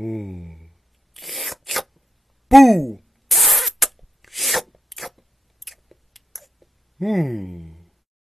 うん。ブーうん。